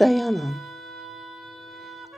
Dayanın.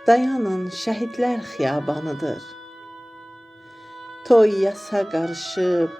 Dayanın şəhidlər xiyabanıdır. Toy yasa qarışıb,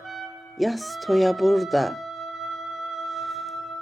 yaz toya burada.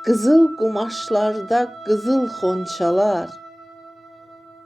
Qızıl qumaşlarda qızıl xonçalar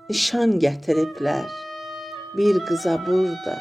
nişan gətiriblər bir qıza burada.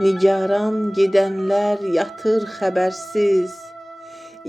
Nigaran gedənlər yatır xəbərsiz,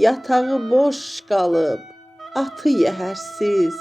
yatağı boş qalıb, atı yəhərsiz.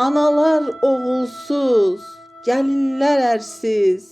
Analar oğulsuz, gəlinlər ərsiz.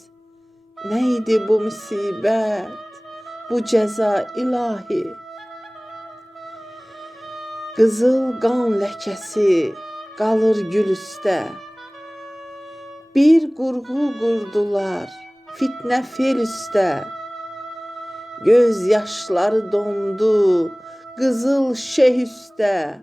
Nə idi bu müsibət, bu cəza ilahi? Qızıl qan ləkəsi qalır gül üstə. Bir qurğu qurdular, fitnə fel üstə. Göz yaşları dondu, qızıl şeh üstə.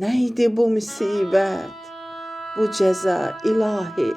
Nə idi bu müsibət, bu cəza ilahi?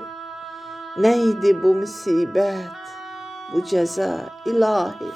Nə idi bu müsibət, bu cəza ilahi?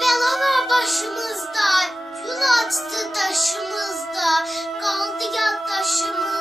Belalar başımızda, yol açtı taşımızda, kaldı yaddaşımızda, 20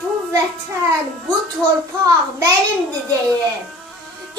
Bu vətən, bu torpaq mənimdir deyir.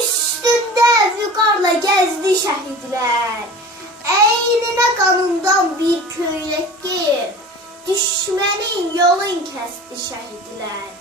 Üstündə vüqarla gəzdi şəhidlər. Əyninə qanından bir köylək geyib, düşmənin yolun kəsdi şəhidlər.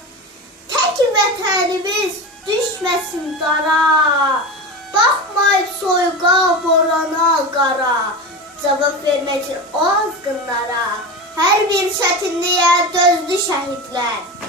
Tək vətənimiz düşməsin dara. Baxmayıb soyuqa, borana, qara. Cavab vermək üçün o azğınlara. Hər bir çətinliyə dözdü şəhidlər.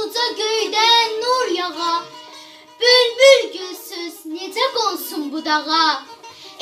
Uca göydən nur yağa. Bülbül gülsüz necə qonsun bu dağa?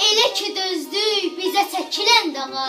Elə ki dözdük bizə çəkilən dağa.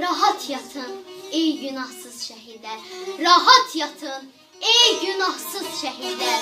Rahat yatın ey günahsız şəhidlər. Rahat yatın ey günahsız şəhidlər.